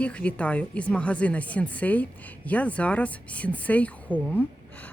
Всіх вітаю із магазина Сінсей. Я зараз в Сінсей Home.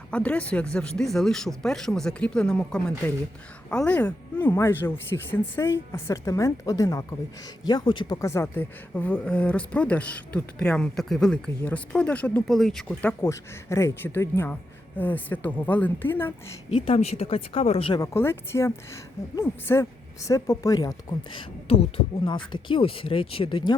Адресу, як завжди, залишу в першому закріпленому коментарі. Але ну, майже у всіх сінсей асортимент одинаковий. Я хочу показати в е, розпродаж. Тут прям такий великий є розпродаж, одну поличку. Також речі до дня е, Святого Валентина. І там ще така цікава рожева колекція. Е, Ну, все, все по порядку. Тут у нас такі ось речі до Дня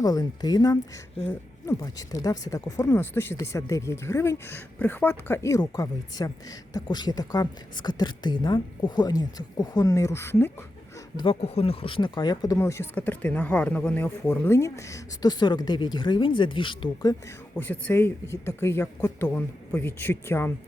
Валентина. Е, Ну, бачите, да, все так оформлено 169 гривень, прихватка і рукавиця. Також є така скатертина, кухо... Ні, це кухонний рушник. Два кухонних рушника. Я подумала, що скатертина. Гарно вони оформлені. 149 гривень за дві штуки. Ось оцей такий, як котон по відчуттям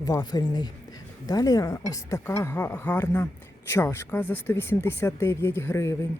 вафельний. Далі ось така гарна чашка за 189 гривень.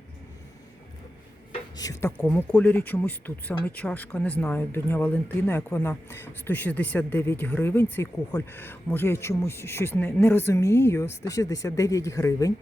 Ще в такому кольорі чомусь тут саме чашка. Не знаю до Дня Валентина, як вона 169 гривень. Цей кухоль. Може, я чомусь щось не, не розумію. 169 гривень.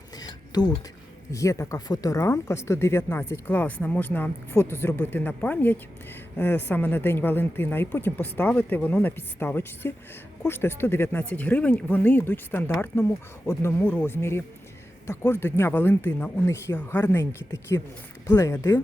Тут є така фоторамка 119. Класна. Можна фото зробити на пам'ять саме на День Валентина, і потім поставити воно на підставочці. Коштує 119 гривень. Вони йдуть в стандартному одному розмірі. Також до Дня Валентина у них є гарненькі такі пледи.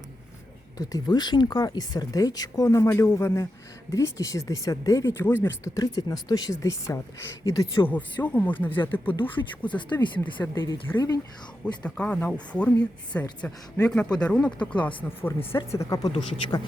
Тут і вишенька, і сердечко намальоване. 269, розмір 130 на 160. І до цього всього можна взяти подушечку за 189 гривень. Ось така вона у формі серця. Ну, як на подарунок, то класно. В формі серця така подушечка.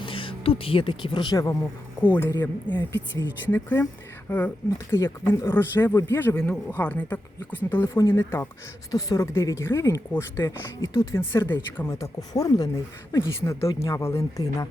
Тут є такі в рожевому кольорі е, підсвічники. Е, Ну, такий, як він рожево-біжевий, ну гарний, так якось на телефоні не так. 149 гривень коштує, і тут він сердечками так оформлений. Ну, дійсно, до Дня Валентина.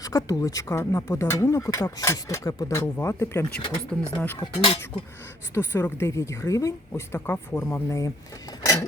Шкатулочка на подарунок, отак щось таке подарувати, прям чи просто не знаю шкатулочку. 149 гривень, ось така форма в неї.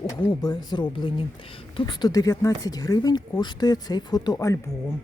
Губи зроблені. Тут 119 гривень коштує цей фотоальбом.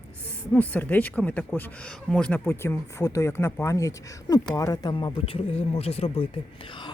Ну, з сердечками також можна потім фото як на пам'ять. Ну, пара там, мабуть, може зробити.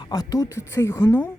А тут цей гном.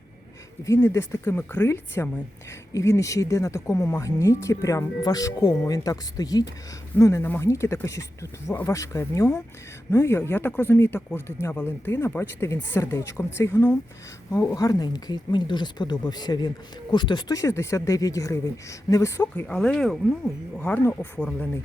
Він іде з такими крильцями, і він ще йде на такому магніті, прям важкому. Він так стоїть. Ну, не на магніті, таке щось тут важке в нього. Ну, я, я так розумію, також до Дня Валентина. Бачите, він з сердечком цей гном. О, гарненький. Мені дуже сподобався він. Коштує 169 гривень. Невисокий, але ну, гарно оформлений.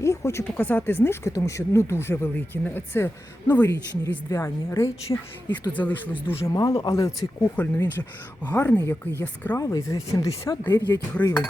І хочу показати знижки, тому що ну дуже великі. Це новорічні різдвяні речі. Їх тут залишилось дуже мало, але цей кухоль, ну він же гарний, який яскравий, за 79 гривень.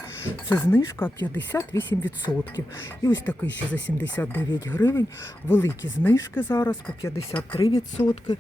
Це знижка 58%. І ось такий ще за 79 гривень. Великі знижки зараз по 53%.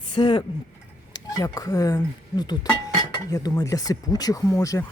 Це як е, ну тут, я думаю, для сипучих може.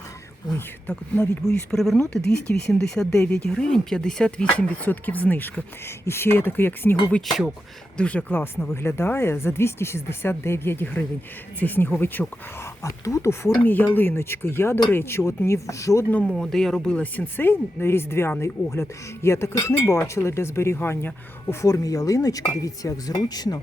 Ой, так навіть боюсь перевернути 289 гривень, 58% знижки. І ще є такий як сніговичок. Дуже класно виглядає за 269 гривень. Цей сніговичок. А тут у формі ялиночки. Я, до речі, от ні в жодному, де я робила сінцей різдвяний огляд, я таких не бачила для зберігання. У формі ялиночки. Дивіться, як зручно.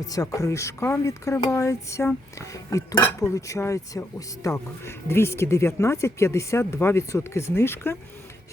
Оця кришка відкривається. І тут виходить ось так. 219, 52% знижки.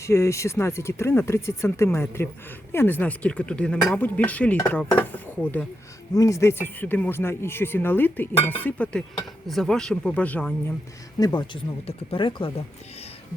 ще 16,3 на 30 сантиметрів. Я не знаю, скільки туди, мабуть, більше літра входить. Мені здається, сюди можна і щось і налити, і насипати за вашим побажанням. Не бачу знову таки переклада.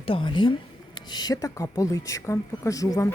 Далі. Ще така поличка, покажу вам.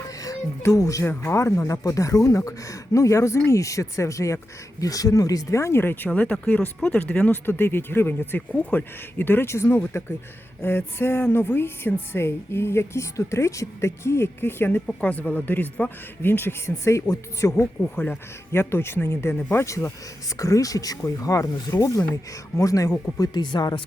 Дуже гарно на подарунок. Ну, я розумію, що це вже як більше ну, різдвяні речі, але такий розпродаж 99 гривень. Оцей кухоль. І, до речі, знову таки, е, це новий сінсей. І якісь тут речі такі, яких я не показувала до Різдва в інших сінсей. От цього кухоля я точно ніде не бачила. З кришечкою гарно зроблений. Можна його купити і зараз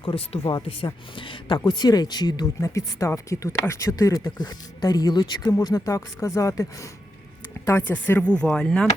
користуватися. Так, оці речі йдуть на підставки. Тут аж чотири таких тарілочки, можна так сказати. Таця сервувальна.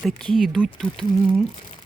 Такі йдуть тут,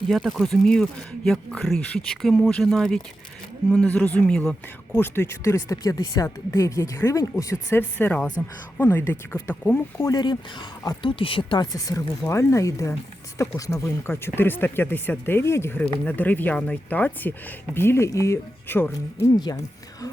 я так розумію, як кришечки, може навіть. Ну, не зрозуміло. Коштує 459 гривень. Ось оце все разом. Воно йде тільки в такому кольорі. А тут іще таця сервувальна йде. Це також новинка. 459 гривень на дерев'яній таці, білі і чорні, інь-янь.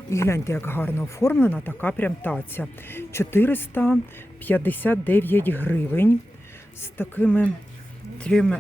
І гляньте, як гарно оформлена така прям таця. 459 гривень з такими трьома-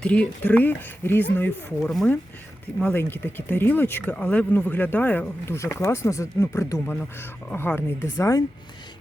три, три різної форми. Маленькі такі тарілочки, але воно виглядає дуже класно, ну, придумано. Гарний дизайн.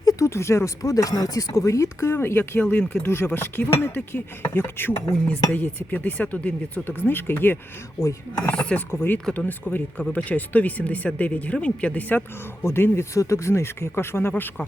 І тут вже розпродаж на оці сковорідки, як ялинки, дуже важкі вони такі, як чугунні, здається. 51% знижки є. Ой, ось це сковорідка, то не сковорідка. Вибачаю, 189 гривень, 51% знижки. Яка ж вона важка.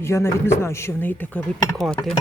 Я навіть не знаю, що в неї таке випікати.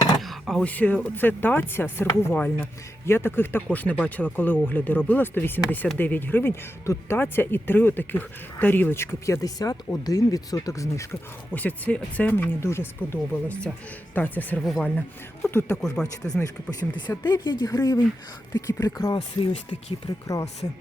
А ось е, це таця сервувальна. Я таких також не бачила, коли огляди робила. 189 гривень. Тут таця і три отаких тарілочки. 51% знижки. Ось це, це мені дуже сподобалося. Таця сервувальна. Ну, тут також бачите знижки по 79 гривень. Такі прикраси, ось такі прикраси.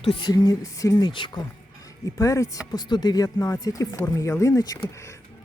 Тут сільні, сільничка. І перець по 119, і в формі ялиночки.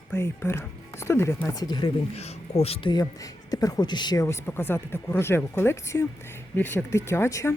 Пейпер 119 гривень коштує. Тепер хочу ще ось показати таку рожеву колекцію, більш як дитяча.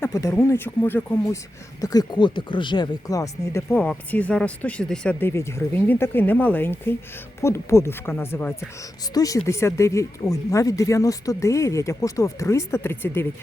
На подаруночок може комусь. Такий котик рожевий, класний, йде по акції. Зараз 169 гривень. Він такий немаленький. Подушка називається. 169, ой, навіть 99, а коштував 339,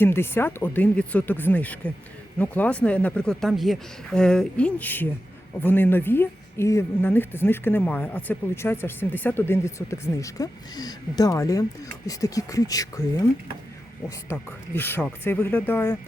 71% знижки. Ну класно, наприклад, там є е, інші, вони нові. І на них знижки немає. А це виходить аж 71% знижки. Далі ось такі крючки. Ось так вішак цей виглядає.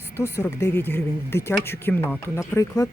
149 гривень в дитячу кімнату, наприклад.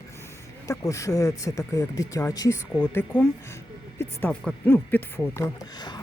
Також е, це таке як дитячий з котиком. Підставка ну, під фото.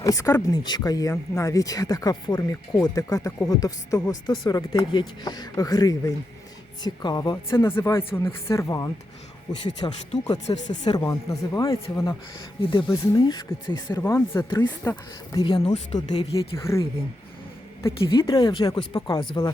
І скарбничка є навіть така в формі котика, такого товстого 149 гривень. Цікаво. Це називається у них сервант. Ось оця штука, це все сервант називається. Вона йде без знижки. Цей сервант за 399 гривень. Такі відра я вже якось показувала.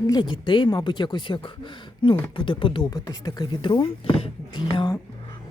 Для дітей, мабуть, якось як ну, буде подобатись таке відро для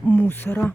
мусора.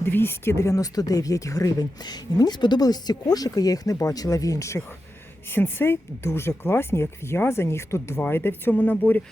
299 гривень. І мені сподобались ці кошики, я їх не бачила в інших. Сінсей дуже класні, як в'язані. Їх тут два йде в цьому наборі.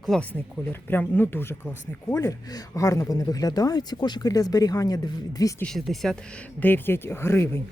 Класний колір, прям ну дуже класний колір. Гарно вони виглядають, ці кошики для зберігання 269 гривень.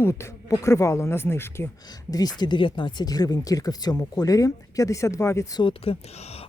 Тут покривало на знижки 219 гривень тільки в цьому кольорі, 52%.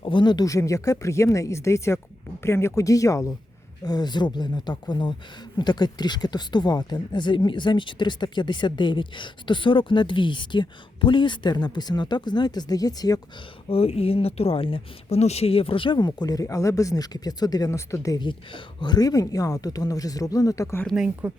Воно дуже м'яке, приємне і здається, як прям як одіяло е, зроблено. Так воно ну, таке трішки товстувате. Замі- Замість 459, 140 на 200. Поліестер написано. Так, знаєте, здається, як е, і натуральне. Воно ще є в рожевому кольорі, але без знижки 599 гривень. А, тут воно вже зроблено так гарненько.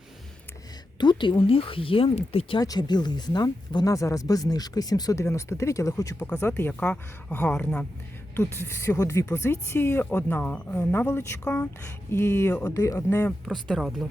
Тут у них є дитяча білизна. Вона зараз без знижки 799, але хочу показати, яка гарна. Тут всього дві позиції: одна е, наволочка і одне простирадло.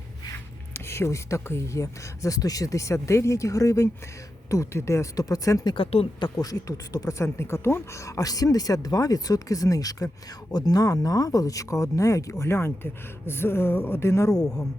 Ще ось такий є за 169 гривень. Тут іде 100% катон, також і тут 100% катон, аж 72% знижки. Одна наволочка, одне, гляньте, з е, одинорогом.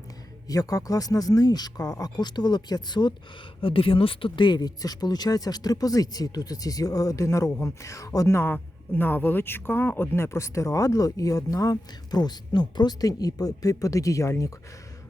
Яка класна знижка, а коштувало 599. Це ж виходить аж три позиції тут оці з е, одинорогом. Одна наволочка, одне простирадло і одна прост, ну, простинь і по- по- пододіяльник.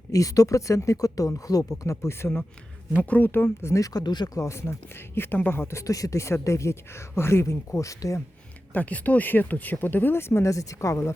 І 100% котон, хлопок написано. Ну круто, знижка дуже класна. Їх там багато, 169 гривень коштує. Так, і з того, що я тут ще подивилась, мене зацікавила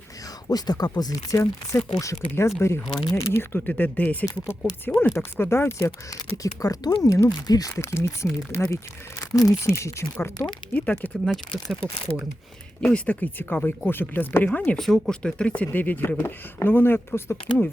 ось така позиція. Це кошики для зберігання. Їх тут іде 10 в упаковці. Вони так складаються, як такі картонні, ну більш такі міцні, навіть ну, міцніші, ніж картон. І так, як начебто це попкорн. І ось такий цікавий кошик для зберігання всього коштує 39 гривень. Ну воно як просто ну,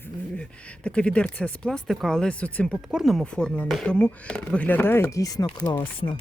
таке відерце з пластика, але з цим попкорном оформлено, тому виглядає дійсно класно.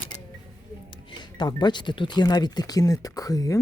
Так, бачите, тут є навіть такі нитки.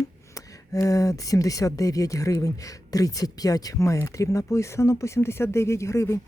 Е, 79 гривень, 35 метрів написано по 79 гривень.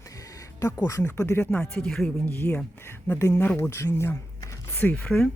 Також у них по 19 гривень є на день народження цифри.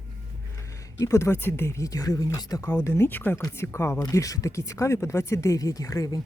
І по 29 гривень ось така одиничка, яка цікава. Більше такі цікаві по 29 гривень.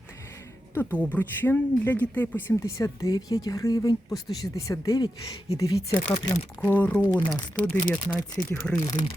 Тут обручі для дітей по 79 гривень, по 169. І дивіться, яка прям корона 119 гривень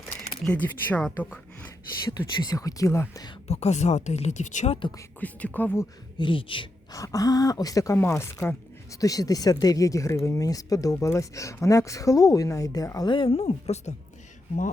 для дівчаток. Ще тут щось я хотіла показати для дівчаток, якусь цікаву річ. А, ось така маска. 169 гривень. Мені сподобалась. Вона як з Хеллоуіна йде, але ну просто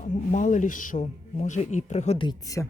мало лі що, може і пригодиться.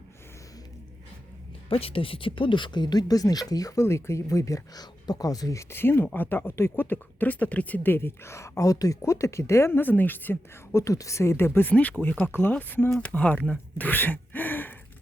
Бачите, ось ці подушки йдуть без знижки, їх великий вибір. Показую їх ціну, а та той котик 339. А отой котик іде на знижці. Отут все йде без знижки. Ой, яка класна, гарна, дуже.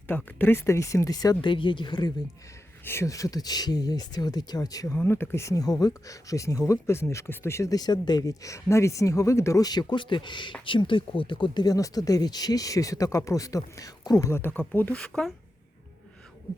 Так, 389 гривень. Що, що тут ще є з цього дитячого? Ну, такий сніговик. Що сніговик без знижки 169. Навіть сніговик дорожче коштує, чим той котик. От 99 ще щось. Отака просто кругла така подушка.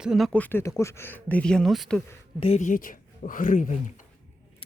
Вона коштує також 99 гривень.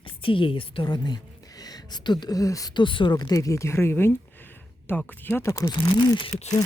З цієї сторони 100, е, 149 гривень. Так, я так розумію, що це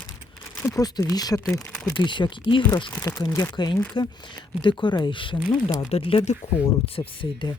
ну, просто вішати кудись як іграшку, таке м'якеньке, декорейшн. Ну да, да, для декору це все йде.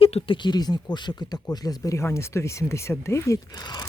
І тут такі різні кошики також для зберігання 189.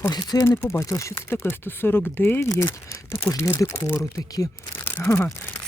А ось це я не побачила, що це таке 149, також для декору такі.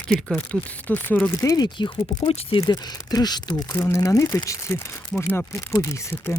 Скільки тут 149, їх в упаковочці йде три штуки. Вони на ниточці можна по- повісити.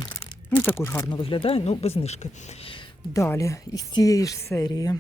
Ну, також гарно виглядає, ну без знижки. Далі, із цієї ж серії.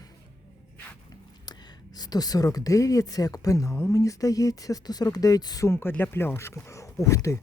149, це як пенал, мені здається. 149 сумка для пляшки. Ух ти!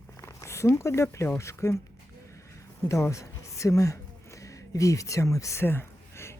Сумка для пляшки. Да, з цими вівцями все.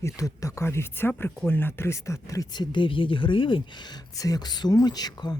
І тут така вівця прикольна, 339 гривень. Це як сумочка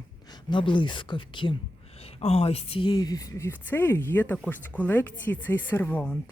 на блискавки. А, і з цією вівцею є також в колекції цей сервант.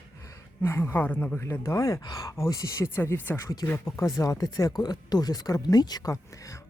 Ну, Гарно виглядає. А ось іще ця вівця ж хотіла показати. Це е, теж скарбничка.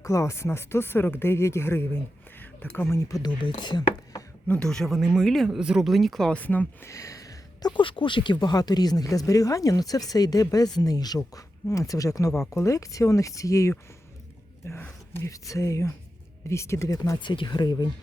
Класна, 149 гривень. Така мені подобається. Ну, дуже вони милі, зроблені класно. Також кошиків багато різних для зберігання, але це все йде без знижок. Це вже як нова колекція у них цією е, вівцею. 219 гривень.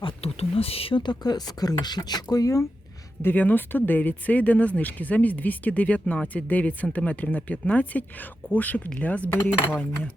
А тут у нас що таке з кришечкою? 99. Це йде на знижки замість 219, 9 см на 15 кошик для зберігання.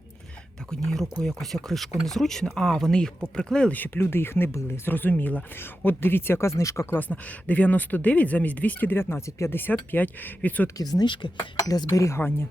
Так, однією рукою якось кришку незручно. А, вони їх поприклеїли, щоб люди їх не били. Зрозуміла. От дивіться, яка знижка класна. 99 замість 219, 55% знижки для зберігання.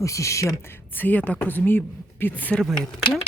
Ось іще. Це, я так розумію, під серветки.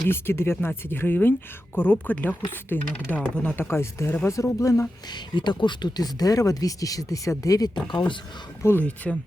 219 гривень, коробка для хустинок. Да, вона така із дерева зроблена. І також тут із дерева 269 така ось полиця.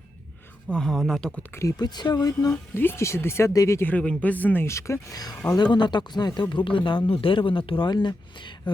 Ага, вона так от кріпиться, видно. 269 гривень без знижки. Але вона так, знаєте, обрублена, ну, дерево натуральне, е,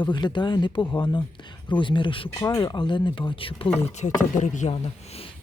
виглядає непогано. Розміри шукаю, але не бачу. Полиця ця дерев'яна.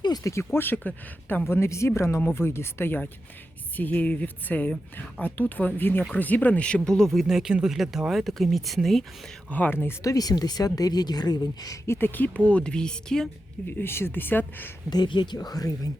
І ось такі кошики, там вони в зібраному виді стоять з цією вівцею. А тут він як розібраний, щоб було видно, як він виглядає, такий міцний, гарний, 189 гривень. І такі по 269 гривень.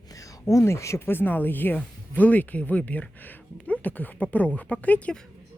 У них, щоб ви знали, є великий вибір ну, таких паперових пакетів.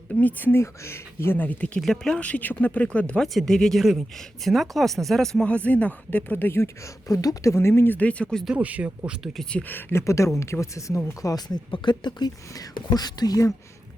Міцних є навіть такі для пляшечок, наприклад, 29 гривень. Ціна класна. Зараз в магазинах, де продають продукти, вони мені здається якось дорожче коштують оці для подарунків. Оце знову класний пакет такий коштує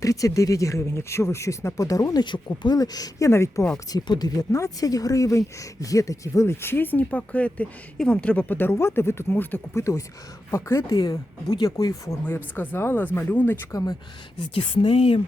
39 гривень. Якщо ви щось на подаруночок купили, є навіть по акції по 19 гривень, є такі величезні пакети, і вам треба подарувати. Ви тут можете купити ось пакети будь-якої форми, я б сказала, з малюночками, з Діснеєм.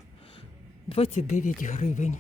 29 гривень.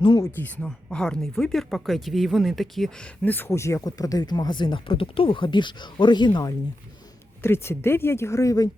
Ну, дійсно, гарний вибір пакетів, і вони такі не схожі, як от продають в магазинах продуктових, а більш оригінальні. 39 гривень.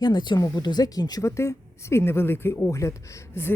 Я на цьому буду закінчувати свій невеликий огляд з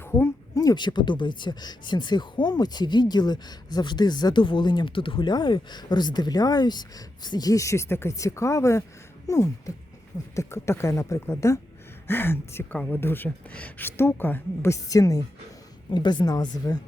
Home. Мені взагалі подобається Sensei Home. Ці відділи завжди з задоволенням тут гуляю, роздивляюсь. Є щось таке цікаве. Ну, так, так, таке, наприклад, да? Цікаво дуже. Штука без ціни і без назви.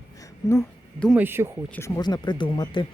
Ну, думай, що хочеш, можна придумати.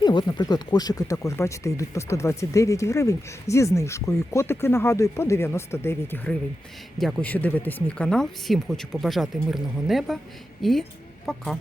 І от, наприклад, кошики також, бачите, йдуть по 129 гривень зі знижкою. Котики, нагадую, по 99 гривень. Дякую, що дивитесь мій канал. Всім хочу побажати мирного неба і пока.